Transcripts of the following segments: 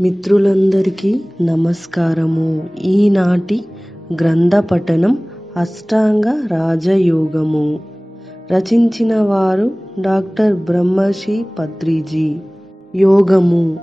మిత్రులందరికీ నమస్కారము. ఈనాటి గ్రంథ పఠనం అష్టాంగ రాజయోగము. రచించిన వారు డాక్టర్ బ్రహ్మశ్రీ పత్రిజీ. యోగము.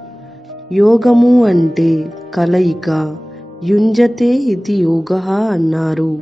యోగము అంటే కలయిక. యుంజతే ఇది యోగ అన్నారు.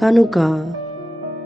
కనుక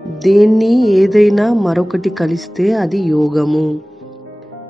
దేన్ని ఏదైనా మరొకటి కలిస్తే అది యోగము.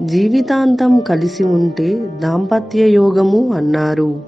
జీవితాంతం కలిసి ఉంటే దాంపత్య యోగము అన్నారు.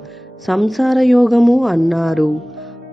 సంసార యోగము అన్నారు.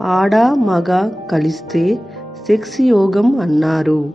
ఆడ మగ కలిస్తే సెక్స్ యోగం అన్నారు.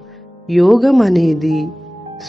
యోగం అనేది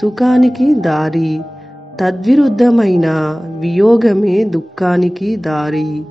సుఖానికి దారి తద్విరుద్ధమైన వియోగమే దుఃఖానికి దారి.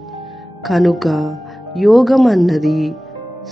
కనుక యోగం అన్నది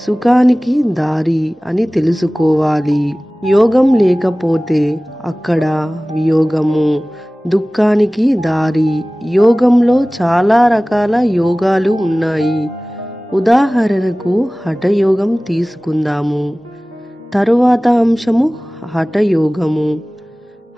సుఖానికి దారి అని తెలుసుకోవాలి. యోగం లేకపోతే అక్కడ వియోగము. దుఃఖానికి దారి. యోగంలో చాలా రకాల యోగాలు ఉన్నాయి. ఉదాహరణకు హఠయోగం తీసుకుందాము. తరువాత అంశము హఠయోగము.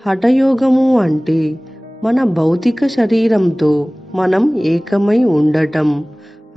హఠయోగము అంటే మన భౌతిక శరీరంతో మనం ఏకమై ఉండటం.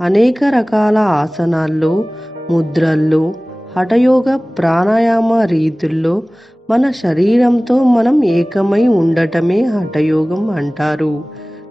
అనేక రకాల ఆసనాల్లో ముద్రల్లో హఠయోగ ప్రాణాయామ రీతుల్లో మన శరీరంతో మనం ఏకమై ఉండటమే హఠయోగం అంటారు.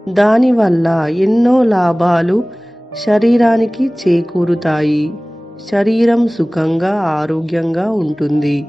దానివల్ల ఎన్నో లాభాలు శరీరానికి చేకూరుతాయి. శరీరం సుఖంగా ఆరోగ్యంగా ఉంటుంది.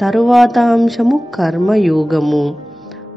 తరువాత అంశము కర్మయోగము.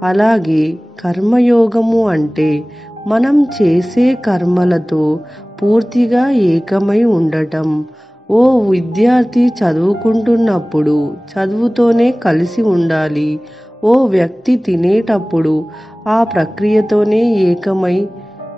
అలాగే కర్మయోగము అంటే మనం చేసే కర్మలతో పూర్తిగా ఏకమై ఉండటం ఓ విద్యార్థి చదువుకుంటున్నప్పుడు చదువుతోనే కలిసి ఉండాలి. ఓ వ్యక్తి తినేటప్పుడు ఆ ప్రక్రియతోనే ఏకమై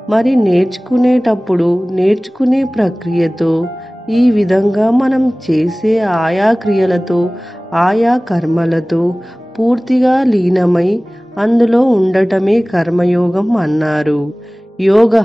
మరి నేర్చుకునేటప్పుడు నేర్చుకునే ప్రక్రియతో ఈ విధంగా మనం చేసే ఆయా క్రియలతో ఆయా కర్మలతో పూర్తిగా లీనమై అందులో ఉండటమే కర్మయోగం అన్నారు. యోగ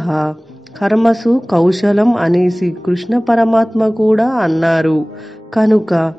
కర్మసు కౌశలం అనేసి కృష్ణ పరమాత్మ కూడా అన్నారు. కనుక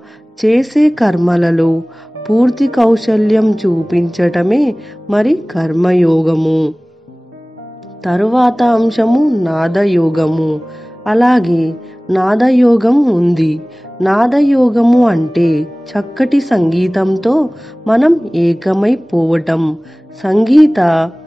చేసే కర్మలలో పూర్తి కౌశల్యం చూపించటమే మరి కర్మయోగము. తరువాత అంశము నాదయోగము. అలాగే నాదయోగం ఉంది. నాదయోగము అంటే చక్కటి సంగీతంతో మనం ఏకమైపోవటం. సంగీత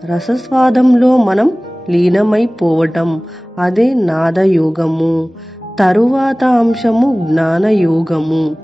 రసస్వాదంలో మనం లీనమైపోవటం. అదే నాదయోగము. తరువాత అంశము జ్ఞానయోగము.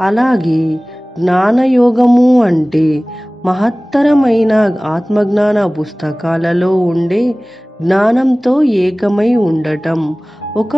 అలాగే జ్ఞానయోగము అంటే మహత్తరమైన ఆత్మజ్ఞాన పుస్తకాలలో ఉండే జ్ఞానంతో ఏకమై ఉండటం. ఒక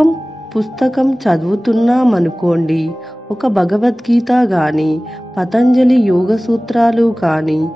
పుస్తకం చదువుతున్నామనుకోండి ఒక భగవద్గీత కానీ పతంజలి యోగ సూత్రాలు కానీ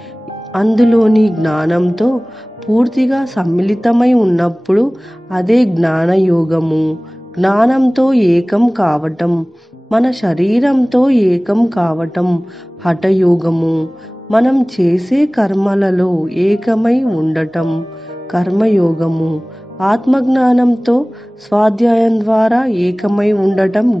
అందులోని జ్ఞానంతో పూర్తిగా సమ్మిళితమై ఉన్నప్పుడు అదే జ్ఞానయోగము. జ్ఞానంతో ఏకం కావటం మన శరీరంతో ఏకం కావటం హఠయోగము. మనం చేసే కర్మలలో ఏకమై ఉండటం కర్మయోగము. ఆత్మజ్ఞానంతో స్వాధ్యాయం ద్వారా ఏకమై ఉండటం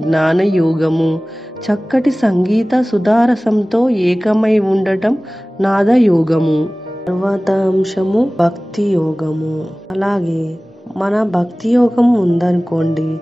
జ్ఞానయోగము. చక్కటి సంగీత సుధారసంతో ఏకమై ఉండటం నాదయోగము. తర్వాత అంశము భక్తి యోగము అలాగే మన భక్తి యోగం ఉందనుకోండి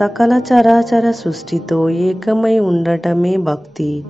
సకల చరాచర సృష్టితో ఏకమై ఉండటమే భక్తి.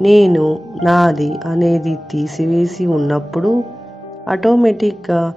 నేను నాది అనేది తీసివేసి ఉన్నప్పుడు ఆటోమేటిక్గా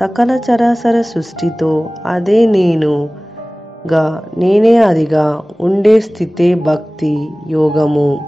సకల చరాచర సృష్టితో అదే నేనుగా నేనే అదిగా ఉండే స్థితే భక్తి యోగము.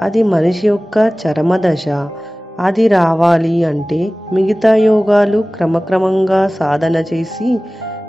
అది మనిషి యొక్క చరమదశ. అది రావాలి అంటే మిగతా యోగాలు క్రమక్రమంగా సాధన చేసి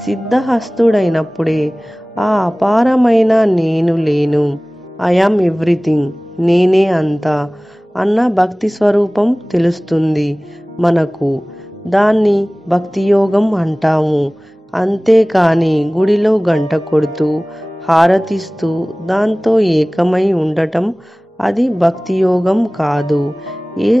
సిద్ధహస్తుడైనప్పుడే ఆ అపారమైన నేను లేను. ఐఆమ్ ఎవ్రీథింగ్ నేనే అంతా అన్న భక్తి స్వరూపం తెలుస్తుంది మనకు. దాన్ని భక్తి యోగం అంటాము. అంతేకాని గుడిలో గంట కొడుతూ హారతిస్తూ దాంతో ఏకమై ఉండటం అది భక్తి యోగం కాదు. ఏ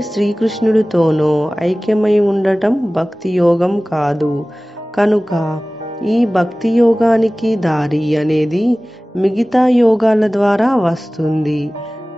శ్రీకృష్ణుడితోనో ఐక్యమై ఉండటం భక్తి యోగం కాదు. కనుక ఈ భక్తి యోగానికి దారి అనేది మిగతా యోగాల ద్వారా వస్తుంది.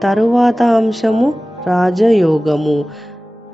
తరువాత అంశము రాజయోగము.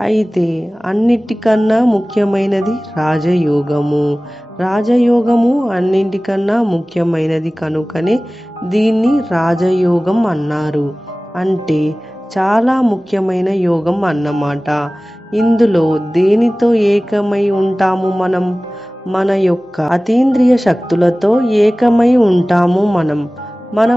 అయితే అన్నిటికన్నా ముఖ్యమైనది రాజయోగము. రాజయోగము అన్నింటికన్నా ముఖ్యమైనది కనుకనే దీన్ని రాజయోగం అన్నారు. అంటే చాలా ముఖ్యమైన యోగం అన్నమాట. ఇందులో దేనితో ఏకమై ఉంటాము మనం? మన యొక్క అతీంద్రియ శక్తులతో ఏకమై ఉంటాము మనం. మన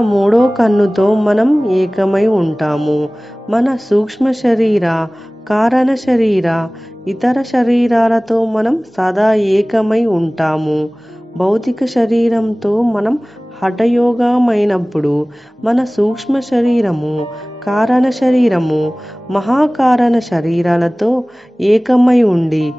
మూడో కన్నుతో మనం ఏకమై ఉంటాము. మన సూక్ష్మ శరీర కారణ శరీర ఇతర శరీరాలతో మనం సదా ఏకమై ఉంటాము. భౌతిక శరీరంతో మనం హఠయోగమైనప్పుడు మన సూక్ష్మ శరీరము కారణ శరీరము మహాకారణ శరీరాలతో ఏకమై ఉండి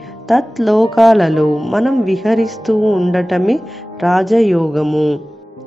తత్లోకాలలో మనం విహరిస్తూ ఉండటమే రాజయోగము.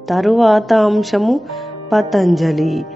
తరువాత అంశము పతంజలి.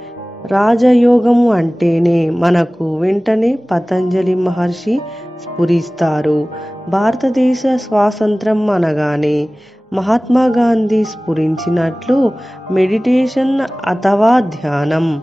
రాజయోగము అంటేనే మనకు వెంటనే పతంజలి మహర్షి స్ఫురిస్తారు. భారతదేశ స్వాతంత్రం అనగానే మహాత్మా గాంధీ స్ఫురించినట్లు మెడిటేషన్ అథవా ధ్యానం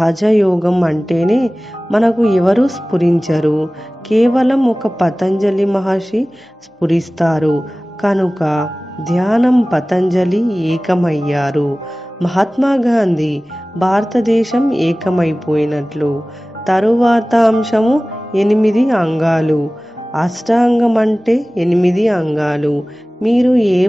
రాజయోగం అంటేనే మనకు ఎవరు స్ఫురించరు. కేవలం ఒక పతంజలి మహర్షి స్ఫురిస్తారు. కనుక ధ్యానం పతంజలి ఏకమయ్యారు. మహాత్మా గాంధీ భారతదేశం ఏకమైపోయినట్లు. తరువాత అంశము ఎనిమిది అంగాలు. అష్టాంగం అంటే ఎనిమిది అంగాలు. మీరు ఏ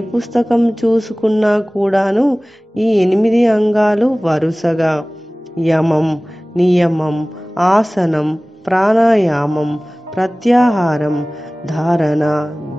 పుస్తకం చూసుకున్నా కూడాను ఈ ఎనిమిది అంగాలు వరుసగా. యమం నియమం ఆసనం ప్రాణాయామం ప్రత్యాహారం ధారణ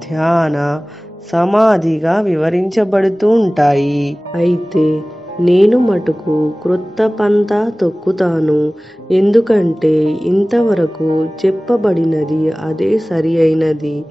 ధ్యాన సమాధిగా వివరించబడుతూ ఉంటాయి. అయితే నేను మటుకు క్రొత్త పంత తొక్కుతాను. ఎందుకంటే ఇంతవరకు చెప్పబడినది అదే సరి అయినది.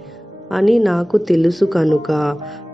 అని నాకు తెలుసు కనుక.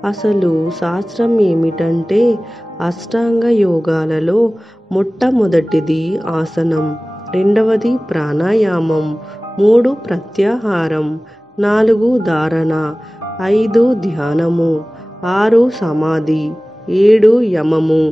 అసలు శాస్త్రం ఏమిటంటే అష్టాంగ యోగాలలో మొట్టమొదటిది ఆసనం రెండవది ప్రాణాయామం మూడు ప్రత్యాహారం నాలుగు ధారణ ఐదు ధ్యానము ఆరు సమాధి ఏడు యమము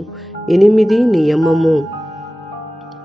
ఎనిమిది నియమము.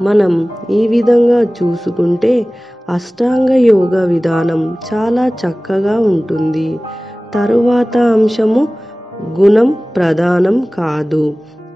మనం ఈ విధంగా చూసుకుంటే అష్టాంగ యోగ విధానం చాలా చక్కగా ఉంటుంది. తరువాత అంశము గుణం ప్రధానం కాదు.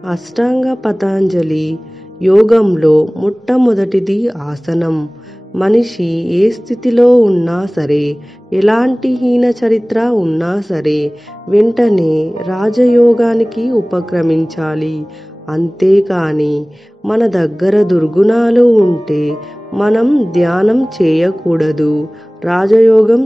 అష్టాంగ పతాంజలి యోగంలో మొట్టమొదటిది ఆసనం. మనిషి ఏ స్థితిలో ఉన్నా సరే ఎలాంటి హీన చరిత్ర ఉన్నా సరే వెంటనే రాజయోగానికి ఉపక్రమించాలి. అంతేకాని మన దగ్గర దుర్గుణాలు ఉంటే మనం ధ్యానం చేయకూడదు రాజయోగం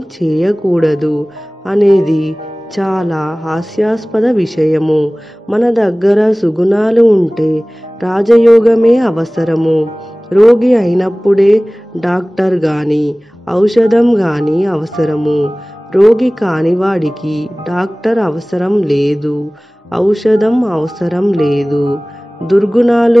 చేయకూడదు అనేది చాలా హాస్యాస్పద విషయము. మన దగ్గర సుగుణాలు ఉంటే రాజయోగమే అవసరము. రోగి అయినప్పుడే డాక్టర్ గాని ఔషధం గాని అవసరము. రోగి కానివాడికి డాక్టర్ అవసరం లేదు ఔషధం అవసరం లేదు. దుర్గుణాలు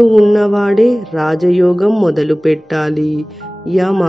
ఉన్నవాడే రాజయోగం మొదలు పెట్టాలి యమ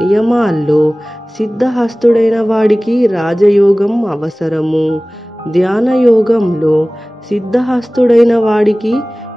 నియమాల్లో సిద్ధహస్తుడైన వాడికి రాజయోగం అవసరము. ధ్యాన యోగంలో సిద్ధహస్తుడైన వాడికి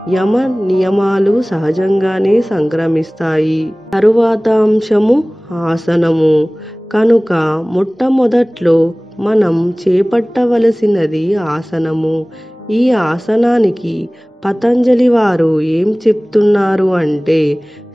యమ నియమాలు సహజంగానే సంక్రమిస్తాయి. తరువాత అంశము ఆసనము. కనుక మొట్టమొదట్లో మనం చేపట్టవలసినది ఆసనము. ఈ ఆసనానికి పతంజలి వారు ఏం చెప్తున్నారు అంటే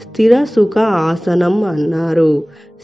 స్థిర సుఖ ఆసనం అన్నారు.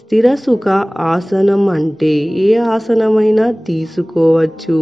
స్థిర సుఖ ఆసనం అంటే ఏ ఆసనమైనా తీసుకోవచ్చు.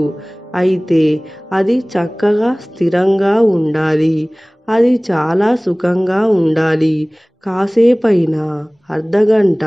అయితే అది చక్కగా స్థిరంగా ఉండాలి. అది చాలా సుఖంగా ఉండాలి. కాసేపైనా అర్ధగంట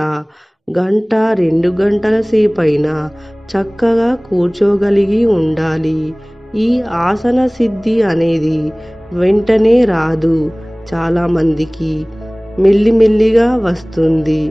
గంట రెండు గంటల సేపైనా చక్కగా కూర్చోగలిగి ఉండాలి. ఈ ఆసన సిద్ధి అనేది వెంటనే రాదు చాలామందికి. మెల్లిమెల్లిగా వస్తుంది.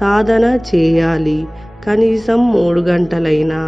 సాధన చేయాలి. కనీసం మూడు గంటలైనా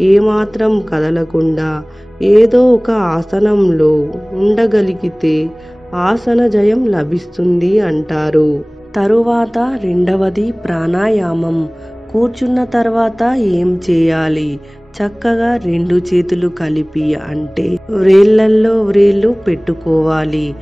ఏమాత్రం కదలకుండా ఏదో ఒక ఆసనంలో ఉండగలిగితే ఆసన జయం లభిస్తుంది అంటారు. తరువాత రెండవది ప్రాణాయామం. కూర్చున్న తర్వాత ఏం చేయాలి? చక్కగా రెండు చేతులు కలిపి అంటే వ్రేళ్ళల్లో వ్రేళ్ళు పెట్టుకోవాలి.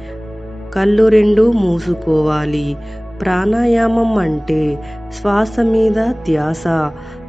కళ్ళు రెండు మూసుకోవాలి. ప్రాణాయామం అంటే శ్వాస మీద ధ్యాస.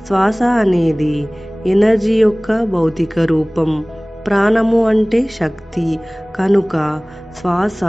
శ్వాస అనేది ఎనర్జీ యొక్క భౌతిక రూపం. ప్రాణము అంటే శక్తి. కనుక శ్వాస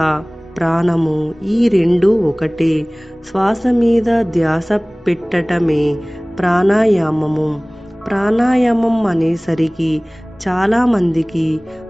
ప్రాణము ఈ రెండు ఒకటే. శ్వాస మీద ధ్యాస పెట్టటమే ప్రాణాయామము. ప్రాణాయామం అనేసరికి చాలామందికి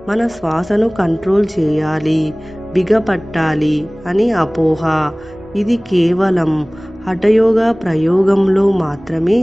మన శ్వాసను కంట్రోల్ చేయాలి బిగపట్టాలి అని అపోహ. ఇది కేవలం హఠయోగ ప్రయోగంలో మాత్రమే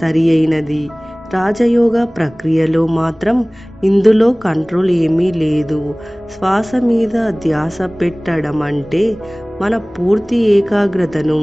సరి అయినది రాజయోగ ప్రక్రియలో మాత్రం ఇందులో కంట్రోల్ ఏమీ లేదు. శ్వాస మీద ధ్యాస పెట్టడం అంటే మన పూర్తి ఏకాగ్రతను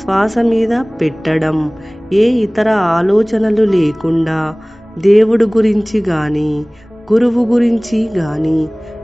శ్వాస మీద పెట్టడం ఏ ఇతర ఆలోచనలు లేకుండా దేవుడు గురించి కానీ గురువు గురించి కానీ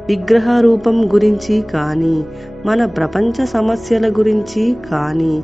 విగ్రహ రూపం గురించి కానీ మన ప్రపంచ సమస్యల గురించి కానీ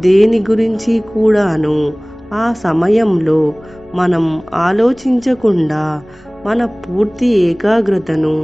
దేని గురించి కూడాను ఆ సమయంలో మనం ఆలోచించకుండా మన పూర్తి ఏకాగ్రతను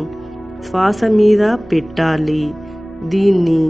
శ్వాస మీద పెట్టాలి. దీన్ని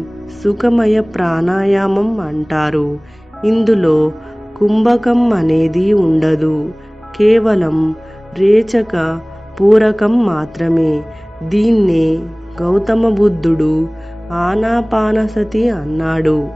సుఖమయ ప్రాణాయామం అంటారు. ఇందులో కుంభకం అనేది ఉండదు. కేవలం రేచక పూరకం మాత్రమే. దీన్నే గౌతమ బుద్ధుడు ఆనాపానసతి అన్నాడు.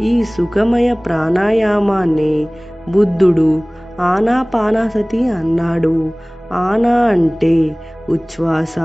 ఈ సుఖమయ ప్రాణాయామాన్ని బుద్ధుడు ఆనాపానసతి అన్నాడు. ఆనా అంటే ఉచ్ఛ్వాస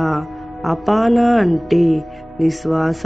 అపాన అంటే నిశ్వాస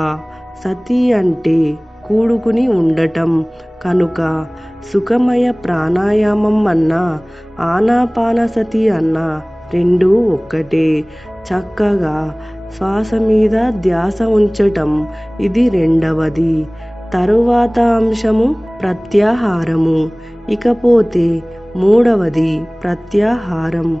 సతి అంటే కూడుకుని ఉండటం. కనుక సుఖమయ ప్రాణాయామం అన్న ఆనాపానసతి అన్న రెండు ఒక్కటే. చక్కగా శ్వాస మీద ధ్యాస ఉంచటం ఇది రెండవది. తరువాత అంశము ప్రత్యాహారము. ఇకపోతే మూడవది ప్రత్యాహారం.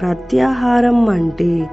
ప్రత్యాహారం అంటే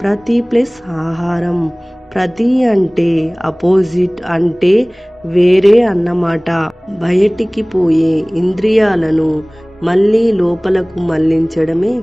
ప్రతి ప్లస్ ఆహారం. ప్రతి అంటే అపోజిట్ అంటే వేరే అన్నమాట. బయటికి పోయే ఇంద్రియాలను మళ్ళీ లోపలకు మళ్ళించడమే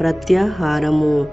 ప్రత్యాహారము.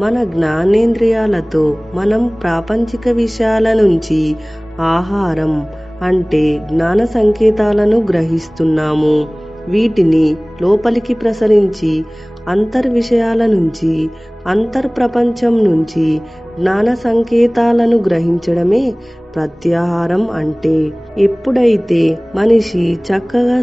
మన జ్ఞానేంద్రియాలతో మనం ప్రాపంచిక విషయాల నుంచి ఆహారం అంటే జ్ఞాన సంకేతాలను గ్రహిస్తున్నాము. వీటిని లోపలికి ప్రసరించి అంతర్ విషయాల నుంచి అంతర్ ప్రపంచం నుంచి జ్ఞాన సంకేతాలను గ్రహించడమే ప్రత్యాహారం అంటే. ఎప్పుడైతే మనిషి చక్కగా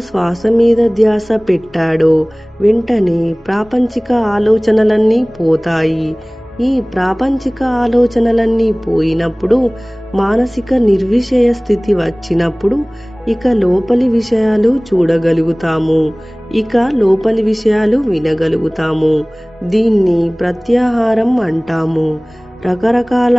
శ్వాస మీద ధ్యాస పెట్టాడో వెంటనే ప్రాపంచిక ఆలోచనలన్నీ పోతాయి. ఈ ప్రాపంచిక ఆలోచనలన్నీ పోయినప్పుడు మానసిక నిర్విషయ స్థితి వచ్చినప్పుడు ఇక లోపలి విషయాలు చూడగలుగుతాము. ఇక లోపలి విషయాలు వినగలుగుతాము. దీన్ని ప్రత్యాహారం అంటాము. రకరకాల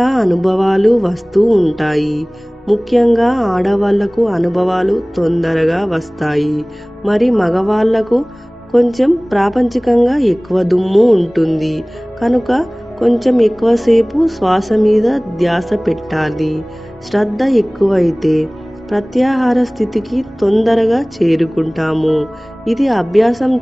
అనుభవాలు వస్తూ ఉంటాయి. ముఖ్యంగా ఆడవాళ్ళకు అనుభవాలు తొందరగా వస్తాయి. మరి మగవాళ్ళకు కొంచెం ప్రాపంచికంగా ఎక్కువ దుమ్ము ఉంటుంది. కనుక కొంచెం ఎక్కువసేపు శ్వాస మీద ధ్యాస పెట్టాలి. శ్రద్ధ ఎక్కువైతే ప్రత్యాహార స్థితికి తొందరగా చేరుకుంటాము. ఇది అభ్యాసం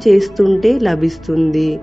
చేస్తుంటే లభిస్తుంది.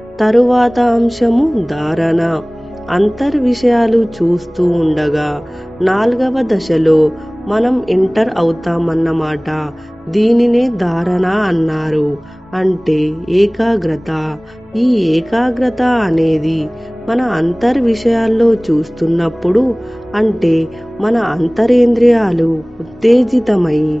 తరువాత అంశము ధారణ. అంతర్ విషయాలు చూస్తూ ఉండగా నాలుగవ దశలో మనం ఎంటర్ అవుతామన్నమాట. దీనినే ధారణ అన్నారు. అంటే ఏకాగ్రత. ఈ ఏకాగ్రత అనేది మన అంతర్ విషయాల్లో చూస్తున్నప్పుడు అంటే మన అంతరేంద్రియాలు ఉత్తేజితమై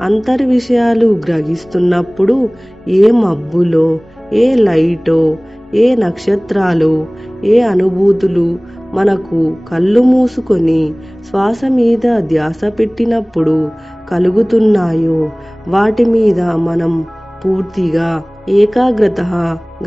అంతర్ విషయాలు గ్రహిస్తున్నప్పుడు ఏ మబ్బులో ఏ లైటో ఏ నక్షత్రాలు ఏ అనుభూతులు మనకు కళ్ళు మూసుకొని శ్వాస మీద ధ్యాస పెట్టినప్పుడు కలుగుతున్నాయో వాటి మీద మనం పూర్తిగా ఏకాగ్రత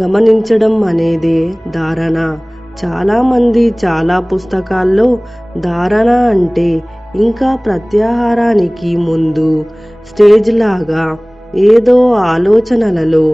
గమనించడం అనేదే ధారణ. చాలా మంది చాలా పుస్తకాల్లో ధారణ అంటే ఇంకా ప్రత్యాహారానికి ముందు స్టేజ్ లాగా ఏదో ఆలోచనలలో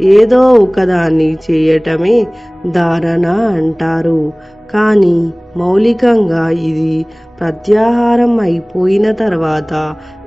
ఏదో ఒకదాన్ని చేయటమే ధారణ అంటారు. కానీ మౌలికంగా ఇది ప్రత్యాహారం అయిపోయిన తర్వాత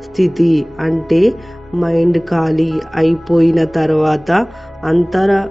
స్థితి అంటే మైండ్ ఖాళీ అయిపోయిన తర్వాత అంతర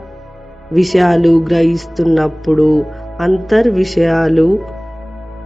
విషయాలు గ్రహిస్తున్నప్పుడు అంతర్ విషయాలు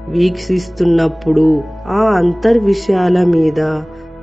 వీక్షిస్తున్నప్పుడు ఆ అంతర్ విషయాల మీద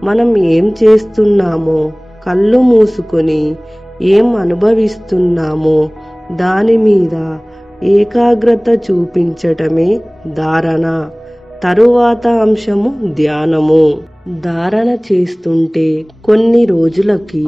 మనం ఏం చేస్తున్నామో కళ్ళు మూసుకొని ఏం అనుభవిస్తున్నామో దాని మీద ఏకాగ్రత చూపించటమే ధారణ. తరువాత అంశము ధ్యానము. ధారణ చేస్తుంటే కొన్ని రోజులకి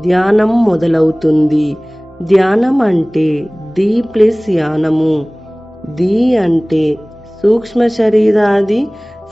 ధ్యానం మొదలవుతుంది. ధ్యానం అంటే ది ప్లస్ యానము. ది అంటే సూక్ష్మ శరీరాది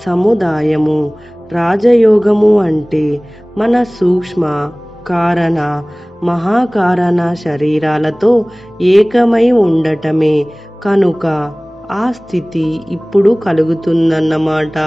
సముదాయము. రాజయోగము అంటే మన సూక్ష్మ కారణ మహాకారణ శరీరాలతో ఏకమై ఉండటమే. కనుక ఆ స్థితి ఇప్పుడు కలుగుతుందన్నమాట.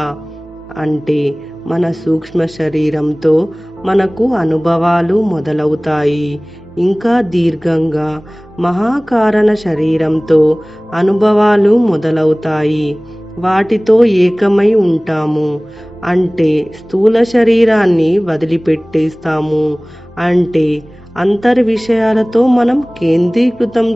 అంటే మన సూక్ష్మ శరీరంతో మనకు అనుభవాలు మొదలవుతాయి. ఇంకా దీర్ఘంగా మహాకారణ శరీరంతో అనుభవాలు మొదలవుతాయి. వాటితో ఏకమై ఉంటాము. అంటే స్థూల శరీరాన్ని వదిలిపెట్టేస్తాము. అంటే అంతర్ విషయాలతో మనం కేంద్రీకృతం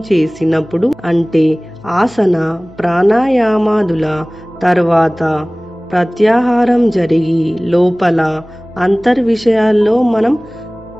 చేసినప్పుడు అంటే ఆసన ప్రాణాయామాదుల తర్వాత ప్రత్యాహారం జరిగి లోపల అంతర్ విషయాల్లో మనం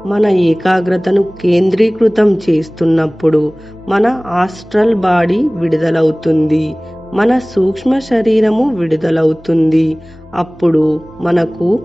మన ఏకాగ్రతను కేంద్రీకృతం చేస్తున్నప్పుడు మన ఆస్ట్రల్ బాడీ విడుదలవుతుంది. మన సూక్ష్మ శరీరము విడుదలవుతుంది. అప్పుడు మనకు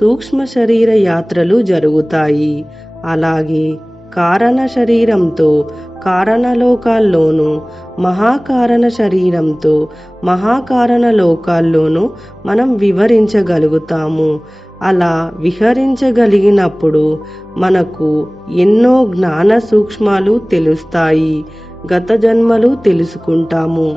సూక్ష్మ శరీర యాత్రలు జరుగుతాయి. అలాగే కారణ శరీరంతో కారణలోకాల్లోనూ మహాకారణ శరీరంతో మహాకారణ లోకాల్లోనూ మనం వివరించగలుగుతాము. అలా విహరించగలిగినప్పుడు మనకు ఎన్నో జ్ఞాన సూక్ష్మాలు తెలుస్తాయి. గత జన్మలు తెలుసుకుంటాము.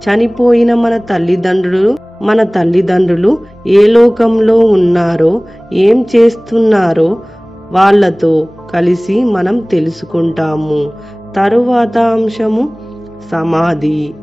చనిపోయిన మన తల్లిదండ్రులు మన తల్లిదండ్రులు ఏ లోకంలో ఉన్నారో ఏం చేస్తున్నారో వాళ్ళతో కలిసి మనం తెలుసుకుంటాము. తరువాత అంశము సమాధి.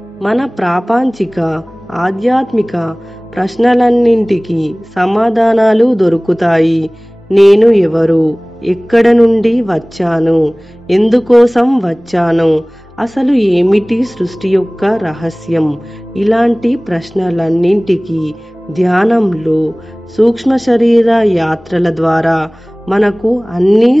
మన ప్రాపంచిక ఆధ్యాత్మిక ప్రశ్నలన్నింటికి సమాధానాలు దొరుకుతాయి. నేను ఎవరు? ఎక్కడ నుండి వచ్చాను? ఎందుకోసం వచ్చాను? అసలు ఏమిటి సృష్టి యొక్క రహస్యం? ఇలాంటి ప్రశ్నలన్నింటికి ధ్యానంలో సూక్ష్మ శరీర యాత్రల ద్వారా మనకు అన్ని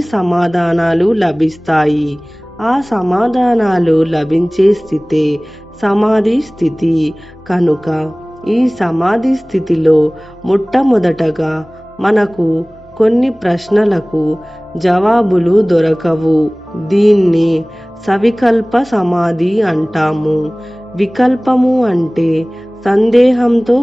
సమాధానాలు లభిస్తాయి. ఆ సమాధానాలు లభించే స్థితే సమాధి స్థితి. కనుక ఈ సమాధి స్థితిలో మొట్టమొదటగా మనకు కొన్ని ప్రశ్నలకు జవాబులు దొరకవు. దీన్ని సవికల్ప సమాధి అంటాము. వికల్పము అంటే సందేహంతో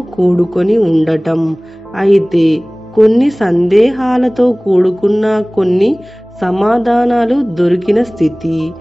కూడుకొని ఉండటం. అయితే కొన్ని సందేహాలతో కూడుకున్న కొన్ని సమాధానాలు దొరికిన స్థితి.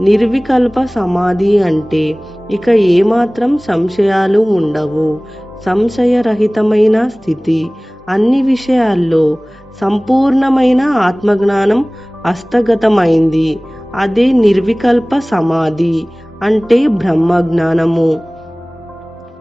నిర్వికల్ప సమాధి అంటే ఇక ఏమాత్రం సంశయాలు ఉండవు. సంశయరహితమైన స్థితి. అన్ని విషయాల్లో సంపూర్ణమైన ఆత్మజ్ఞానం హస్తగతమైంది. అదే నిర్వికల్ప సమాధి అంటే బ్రహ్మజ్ఞానము.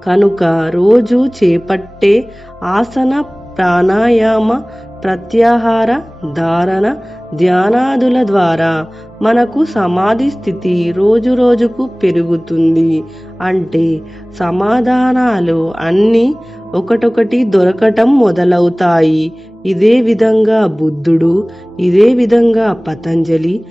కనుక రోజు చేపట్టే ఆసన ప్రాణాయామ ప్రత్యాహార ధారణ ధ్యానాదుల ద్వారా మనకు సమాధి స్థితి రోజు రోజుకు పెరుగుతుంది. అంటే సమాధానాలు అన్నీ ఒకటొకటి దొరకటం మొదలవుతాయి. ఇదే విధంగా బుద్ధుడు ఇదే విధంగా పతంజలి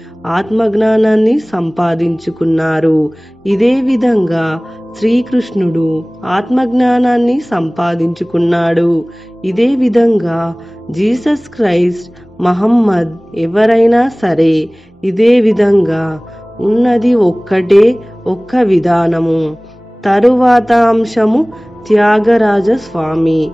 ఆత్మజ్ఞానాన్ని సంపాదించుకున్నారు. ఇదే విధంగా శ్రీకృష్ణుడు ఆత్మజ్ఞానాన్ని సంపాదించుకున్నాడు. ఇదే విధంగా జీసస్ క్రైస్ట్ మహమ్మద్ ఎవరైనా సరే ఇదే విధంగా ఉన్నది ఒక్కటే ఒక్క విధానము. తరువాత అంశము త్యాగరాజ స్వామి.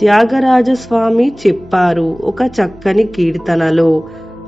త్యాగరాజస్వామి చెప్పారు ఒక చక్కని కీర్తనలో.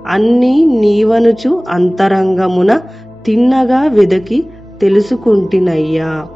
అన్నీ నీవనుచు అంతరంగమున తిన్నగా వెదకి తెలుసుకుంటినయ్యా.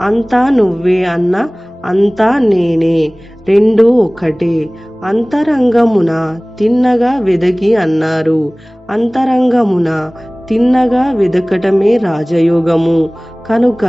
అంతా నువ్వే అన్న అంతా నేనే రెండు ఒకటే. అంతరంగమున తిన్నగా వెదకి అన్నారు. అంతరంగమున తిన్నగా వెదకటమే రాజయోగము. కనుక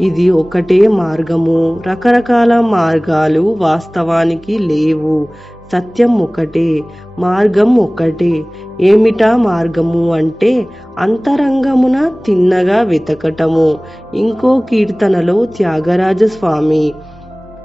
ఇది ఒకటే మార్గము. రకరకాల మార్గాలు వాస్తవానికి లేవు. సత్యం ఒకటే మార్గం ఒకటే. ఏమిటా మార్గము అంటే అంతరంగమున తిన్నగా వెతకటము. ఇంకో కీర్తనలో త్యాగరాజ స్వామి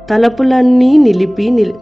తలపులన్నీ నిలిపి నిల్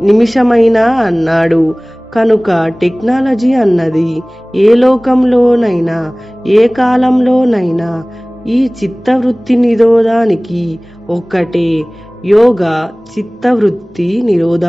నిమిషమైనా అన్నాడు. కనుక టెక్నాలజీ అన్నది ఏ లోకంలోనైనా ఏ కాలంలోనైనా ఈ చిత్తవృత్తి నిరోధానికి ఒక్కటే యోగ చిత్తవృత్తి నిరోధ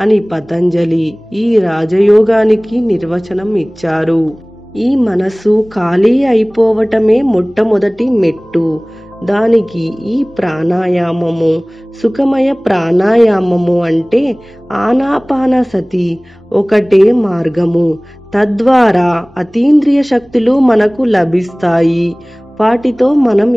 అని పతంజలి ఈ రాజయోగానికి నిర్వచనం ఇచ్చారు. ఈ మనసు ఖాళీ అయిపోవటమే మొట్టమొదటి మెట్టు. దానికి ఈ ప్రాణాయామము సుఖమయ ప్రాణాయామము అంటే ఆనాపానసతి ఒకటే మార్గము. తద్వారా అతీంద్రియ శక్తులు మనకు లభిస్తాయి. వాటితో మనం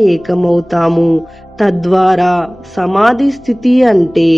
ఏకమవుతాము. తద్వారా సమాధి స్థితి అంటే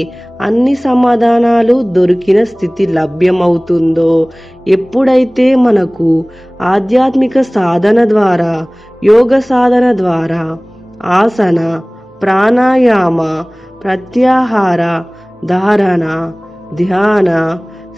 అన్ని సమాధానాలు దొరికిన స్థితి లభ్యమవుతుందో. ఎప్పుడైతే మనకు ఆధ్యాత్మిక సాధన ద్వారా యోగ సాధన ద్వారా ఆసన ప్రాణాయామ ప్రత్యాహార ధారణ ధ్యాన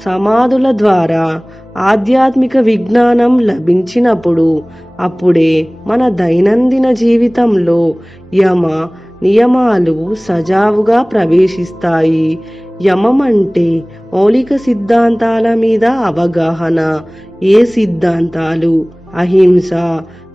సమాధుల ద్వారా ఆధ్యాత్మిక విజ్ఞానం లభించినప్పుడు అప్పుడే మన దైనందిన జీవితంలో యమ నియమాలు సజావుగా ప్రవేశిస్తాయి. యమం అంటే మౌలిక సిద్ధాంతాల మీద అవగాహన. ఏ సిద్ధాంతాలు? అహింస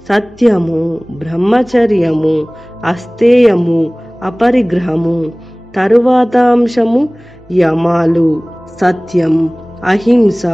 సత్యము బ్రహ్మచర్యము అస్తేయము అపరిగ్రహము తరువాత అంశము యమాలు సత్యం అహింస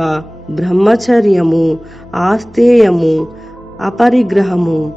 బ్రహ్మచర్యము ఆస్తేయము అపరిగ్రహము.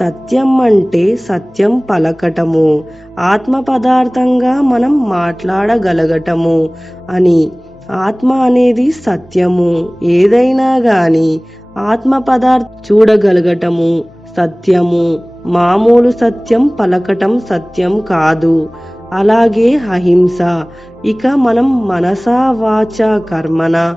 సత్యం అంటే సత్యం పలకటము. ఆత్మ పదార్థంగా మనం మాట్లాడగలగటము అని. ఆత్మ అనేది సత్యము. ఏదైనా గాని ఆత్మ పదార్థ చూడగలగటము సత్యము. మామూలు సత్యం పలకటం సత్యం కాదు. అలాగే అహింస. ఇక మనం మనసా వాచ కర్మన?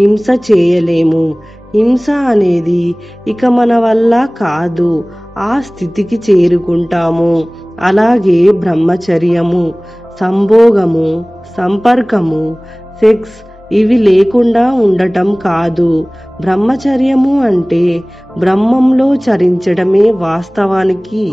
హింస చేయలేము. హింస అనేది ఇక మన వల్ల కాదు. ఆ స్థితికి చేరుకుంటాము. అలాగే బ్రహ్మచర్యము సంభోగము సంపర్కము సెక్స్ ఇవి లేకుండా ఉండటం కాదు. బ్రహ్మచర్యము అంటే బ్రహ్మంలో చరించడమే వాస్తవానికి.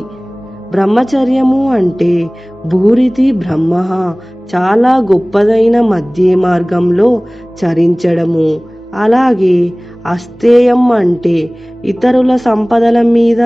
బ్రహ్మచర్యము అంటే భూరితి బ్రహ్మ చాలా గొప్పదైన మధ్య మార్గంలో చరించడము. అలాగే అస్తేయం అంటే ఇతరుల సంపదల మీద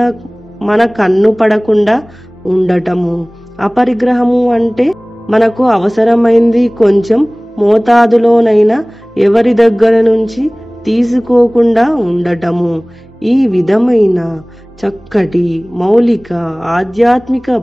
మన కన్ను పడకుండా ఉండటము. అపరిగ్రహము అంటే మనకు అవసరమైంది కొంచెం మోతాదులోనైనా ఎవరి దగ్గర నుంచి తీసుకోకుండా ఉండటము. ఈ విధమైన చక్కటి మౌలిక ఆధ్యాత్మిక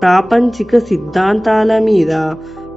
ప్రాపంచిక సిద్ధాంతాల మీద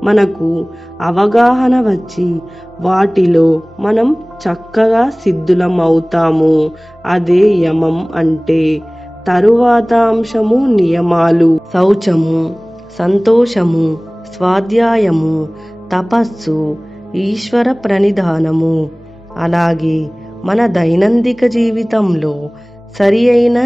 మనకు అవగాహన వచ్చి వాటిలో మనం చక్కగా సిద్ధులం అవుతాము అదే యమం అంటే తరువాత అంశము నియమాలు. శౌచము సంతోషము స్వాధ్యాయము తపస్సు ఈశ్వర ప్రణిధానము. అలాగే మన దైనందిక జీవితంలో సరి అయిన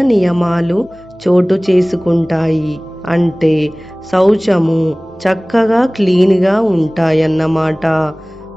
నియమాలు చోటు చేసుకుంటాయి. అంటే శౌచము చక్కగా క్లీన్గా ఉంటాయన్నమాట.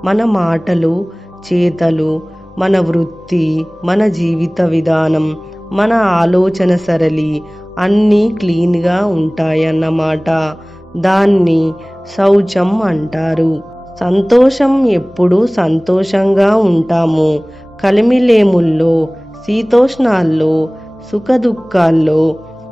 మన మాటలు చేతలు మన వృత్తి మన జీవిత విధానం మన ఆలోచన సరళి అన్నీ క్లీన్గా ఉంటాయన్నమాట. దాన్ని శౌచం అంటారు. సంతోషం ఎప్పుడు సంతోషంగా ఉంటాము. కలిమిలేముల్లో శీతోష్ణాల్లో సుఖదుఖాల్లో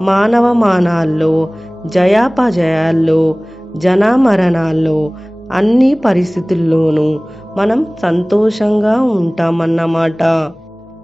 మానవమానాల్లో జయాపజయాల్లో జనామరణాల్లో అన్ని పరిస్థితుల్లోనూ మనం సంతోషంగా ఉంటామన్నమాట.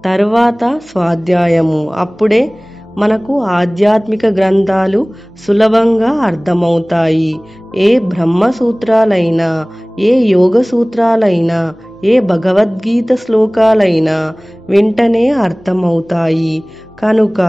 తర్వాత స్వాధ్యాయము. అప్పుడే మనకు ఆధ్యాత్మిక గ్రంథాలు సులభంగా అర్థమవుతాయి. ఏ బ్రహ్మ సూత్రాలైనా ఏ యోగ సూత్రాలైనా ఏ భగవద్గీత శ్లోకాలైనా వెంటనే అర్థమవుతాయి. కనుక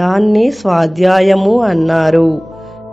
దాన్నే స్వాధ్యాయము అన్నారు.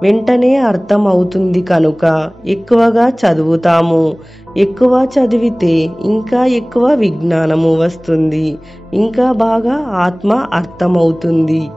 వెంటనే అర్థమవుతుంది కనుక ఎక్కువగా చదువుతాము. ఎక్కువ చదివితే ఇంకా ఎక్కువ విజ్ఞానము వస్తుంది. ఇంకా బాగా ఆత్మ అర్థమవుతుంది.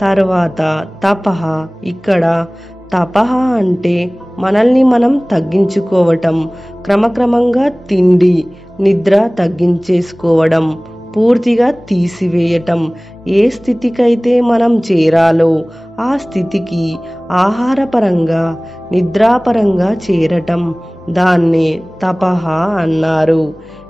తర్వాత తపహ ఇక్కడ తపహ అంటే మనల్ని మనం తగ్గించుకోవటం క్రమక్రమంగా తిండి నిద్ర తగ్గించేసుకోవడం పూర్తిగా తీసివేయటం. ఏ స్థితికైతే మనం చేరాలో ఆ స్థితికి ఆహారపరంగా నిద్రాపరంగా చేరటం. దాన్నే తపహ అన్నారు.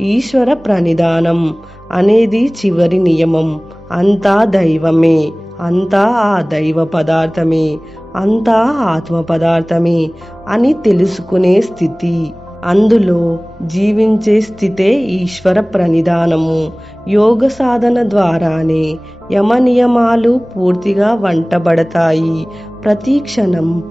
ఈశ్వర ప్రణిధానం అనేది చివరి నియమం. అంతా దైవమే. అంతా ఆ దైవ పదార్థమే అంతా ఆత్మ పదార్థమే అని తెలుసుకునే స్థితి. అందులో జీవించే స్థితే ఈశ్వర ప్రణిధానము. యోగ సాధన ద్వారానే యమ నియమాలు పూర్తిగా వంటబడతాయి. ప్రతి క్షణం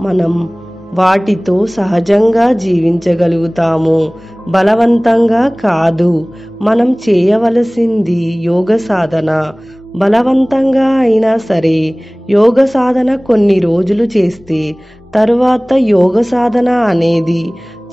మనం వాటితో సహజంగా జీవించగలుగుతాము. బలవంతంగా కాదు మనం చేయవలసింది యోగ సాధన. బలవంతంగా అయినా సరే యోగ సాధన కొన్ని రోజులు చేస్తే తరువాత యోగ సాధన అనేది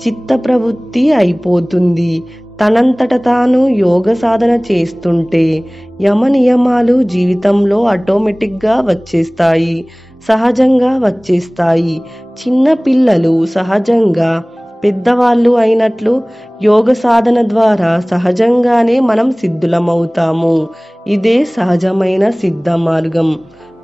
చిత్త ప్రవృత్తి అయిపోతుంది. తనంతట తాను యోగ సాధన చేస్తుంటే యమ నియమాలు జీవితంలో ఆటోమేటిక్గా వచ్చేస్తాయి సహజంగా వచ్చేస్తాయి. చిన్న పిల్లలు సహజంగా పెద్దవాళ్ళు అయినట్లు యోగ సాధన ద్వారా సహజంగానే మనం సిద్ధులమవుతాము. ఇదే సహజమైన సిద్ధ మార్గం.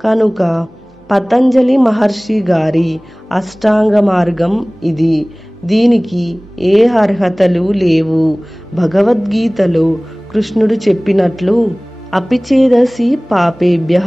కనుక పతంజలి మహర్షి గారి అష్టాంగ మార్గం ఇది. దీనికి ఏ అర్హతలు లేవు. భగవద్గీతలో కృష్ణుడు చెప్పినట్లు అపిచేదసి పాపేభ్య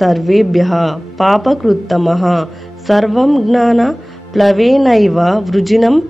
సర్వేభ్య పాపకృత్తమ సర్వం జ్ఞాన ప్లవేనైవ వృజినం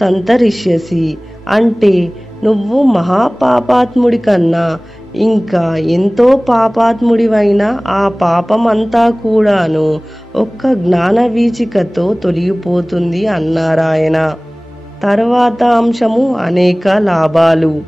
సంతరిష్యసి. అంటే నువ్వు మహాపాపాత్ముడి కన్నా ఇంకా ఎంతో పాపాత్ముడివైన ఆ పాపమంతా కూడాను ఒక్క జ్ఞాన వీచికతో తొలగిపోతుంది అన్నారాయన తర్వాత అంశము అనేక లాభాలు.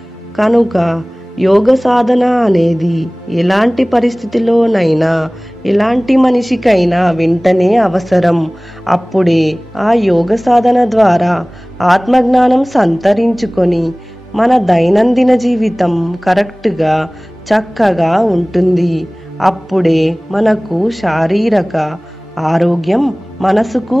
కనుక యోగ సాధన అనేది ఎలాంటి పరిస్థితిలోనైనా ఎలాంటి మనిషికైనా వెంటనే అవసరం. అప్పుడే ఆ యోగ సాధన ద్వారా ఆత్మజ్ఞానం సంతరించుకొని మన దైనందిన జీవితం కరెక్ట్గా చక్కగా ఉంటుంది. అప్పుడే మనకు శారీరక ఆరోగ్యం మనసుకు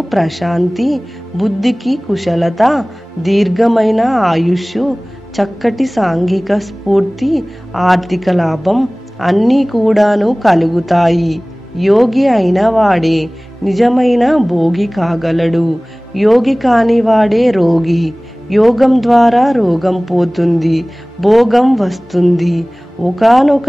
ప్రశాంతి బుద్ధికి కుశలత దీర్ఘమైన ఆయుష్ చక్కటి సాంఘిక స్ఫూర్తి ఆర్థిక లాభం అన్నీ కూడాను కలుగుతాయి. యోగి అయిన వాడే నిజమైన భోగి కాగలడు. యోగి కాని వాడే రోగి. యోగం ద్వారా రోగం పోతుంది భోగం వస్తుంది. ఒకనొక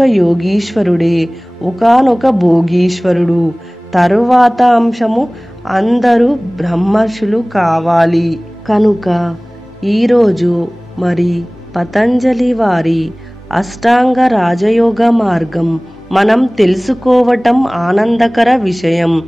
యోగీశ్వరుడే ఒకనొక భోగీశ్వరుడు. తరువాత అంశము అందరూ బ్రహ్మర్షులు కావాలి. కనుక ఈరోజు మరి పతంజలి వారి అష్టాంగ రాజయోగ మార్గం మనం తెలుసుకోవటం ఆనందకర విషయం.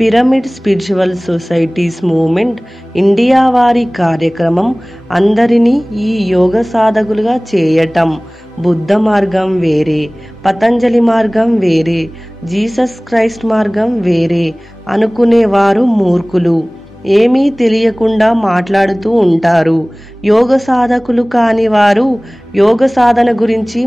Pyramid spiritual societies movement India వారి కార్యక్రమం అందరినీ ఈ యోగ సాధకులుగా చేయటం. బుద్ధ మార్గం వేరే పతంజలి మార్గం వేరే జీసస్ క్రైస్ట్ మార్గం వేరే అనుకునేవారు మూర్ఖులు. ఏమీ తెలియకుండా మాట్లాడుతూ ఉంటారు. యోగ సాధకులు కాని వారు యోగ సాధన గురించి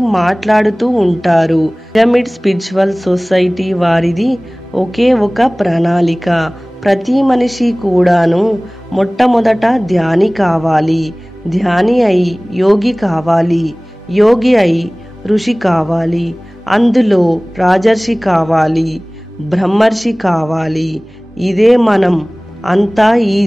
మాట్లాడుతూ ఉంటారు. పిరమిడ్ స్పిరిచువల్ సొసైటీ వారిది ఒకే ఒక ప్రణాళిక. ప్రతి మనిషి కూడాను మొట్టమొదట ధ్యాని కావాలి. ధ్యాని అయి యోగి కావాలి. యోగి అయి ఋషి కావాలి. అందులో రాజర్షి కావాలి. బ్రహ్మర్షి కావాలి. ఇదే మనం అంతా ఈ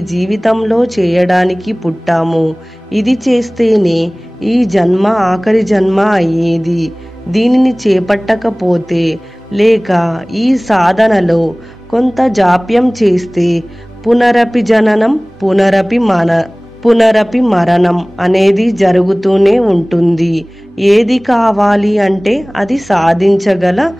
జీవితంలో చేయడానికి పుట్టాము. ఇది చేస్తేనే ఈ జన్మ ఆఖరి జన్మ అయ్యేది. దీనిని చేపట్టకపోతే లేక ఈ సాధనలో కొంత జాప్యం చేస్తే పునరపి జననం పునరపి మన పునరపి మరణం అనేది జరుగుతూనే ఉంటుంది. ఏది కావాలి అంటే అది సాధించగల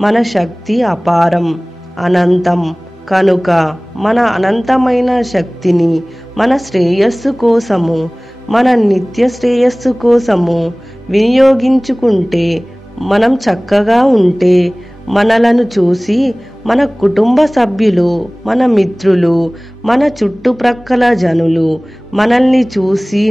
మన శక్తి అపారం అనంతం. కనుక మన అనంతమైన శక్తిని మన శ్రేయస్సు కోసము మన నిత్య శ్రేయస్సు కోసము వినియోగించుకుంటే మనం చక్కగా ఉంటే మనలను చూసి మన కుటుంబ సభ్యులు మన మిత్రులు మన చుట్టుప్రక్కల జనులు మనల్ని చూసి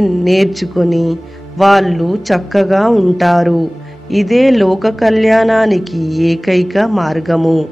నేర్చుకొని వాళ్ళు చక్కగా ఉంటారు. ఇదే లోక కళ్యాణానికి ఏకైక మార్గము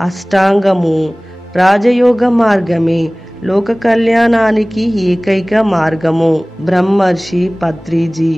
అష్టాంగము. రాజయోగ మార్గమే లోక కళ్యాణానికి ఏకైక మార్గము బ్రహ్మర్షి పత్రిజీ